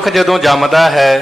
ਮਨੁੱਖ ਜਦੋਂ ਜੰਮਦਾ ਹੈ,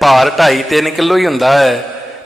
ਭਾਰ 2.5 3 ਕਿਲੋ ਹੀ ਹੁੰਦਾ ਹੈ।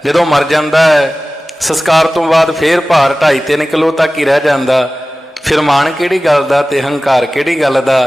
ਜਦੋਂ ਮਰ ਜਾਂਦਾ ਹੈ, ਸੰਸਕਾਰ ਤੋਂ ਬਾਅਦ ਫੇਰ ਭਾਰ 2.5 3 ਕਿਲੋ ਤੱਕ ਹੀ ਰਹਿ ਜਾਂਦਾ। ਫਿਰ ਮਾਣ ਕਿਹੜੀ ਗੱਲ ਦਾ ਤੇ ਹੰਕਾਰ ਕਿਹੜੀ ਗੱਲ ਦਾ?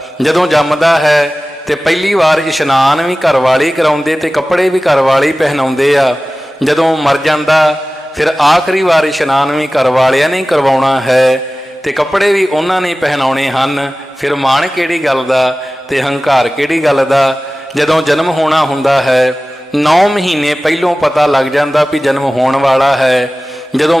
ਜਦੋਂ ਜੰਮਦਾ ਹੈ ਤੇ ਪਹਿਲੀ ਵਾਰ ਇਸ਼ਨਾਨ ਵੀ ਘਰ ਵਾਲੇ ਕਰਾਉਂਦੇ ਤੇ ਕੱਪੜੇ ਵੀ ਘਰ ਵਾਲੇ ਪਹਿਨਾਉਂਦੇ ਆ। ਜਦੋਂ ਮਰ ਜਾਂਦਾ, ਫਿਰ ਆਖਰੀ ਵਾਰ ਇਸ਼ਨਾਨ ਵੀ ਘਰ ਵਾਲਿਆਂ ਨੇ ਕਰਵਾਉਣਾ ਹੈ ਤੇ ਕੱਪੜੇ ਵੀ ਉਹਨਾਂ ਨੇ ਪਹਿਨਾਉਣੇ ਹਨ। ਫਿਰ ਮਾਣ ਕਿਹੜੀ ਗੱਲ ਦਾ ਤੇ ਹੰਕਾਰ ਕਿਹੜੀ ਗੱਲ ਦਾ? ਜਦੋਂ ਜਨਮ ਹੋਣਾ ਹੁੰਦਾ ਹੈ 9 ਮਹੀਨੇ ਪਹਿਲੋਂ ਪਤਾ ਲੱਗ ਜਾਂਦਾ ਵੀ ਜਨਮ ਹੋਣ ਵਾਲਾ ਹੈ। ਜਦੋਂ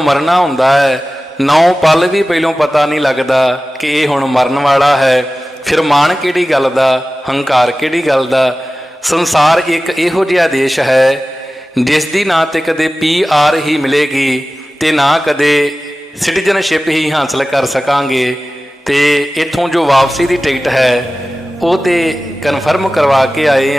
ਮਰਨਾ ਹੁੰਦਾ ਹੈ 9 ਪਲ ਵੀ ਪਹਿਲੋਂ ਪਤਾ ਨਹੀਂ ਲੱਗਦਾ ਕਿ ਇਹ ਹੁਣ ਮਰਨ ਵਾਲਾ ਹੈ। ਫਿਰ ਮਾਣ ਕਿਹੜੀ ਗੱਲ ਦਾ, ਹੰਕਾਰ ਕਿਹੜੀ ਗੱਲ ਦਾ? ਸੰਸਾਰ ਇੱਕ ਇਹੋ ਜਿਹਾ ਦੇਸ਼ ਹੈ, ਜਿਸ ਦੀ ਨਾ ਤੇ ਕਦੇ ਪੀ ਆਰ ਹੀ ਮਿਲੇਗੀ ਤੇ ਨਾ ਕਦੇ ਸਿਟੀਜ਼ਨਸ਼ਿਪ ਹੀ ਹਾਸਲ ਕਰ ਸਕਾਂਗੇ। ਤੇ ਇੱਥੋਂ ਜੋ ਵਾਪਸੀ ਦੀ ਟਿਕਟ ਹੈ ਉਹ ਤੇ ਕਨਫਰਮ ਕਰਵਾ ਕੇ ਆਏ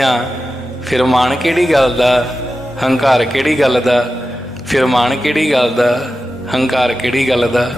ਆ। ਫਿਰ ਮਾਣ ਕਿਹੜੀ ਗੱਲ ਦਾ? ਹੰਕਾਰ ਕਿਹੜੀ ਗੱਲ ਦਾ? ਫਿਰ ਮਾਣ ਕਿਹੜੀ ਗੱਲ ਦਾ? ਹੰਕਾਰ ਕਿਹੜੀ ਗੱਲ ਦਾ?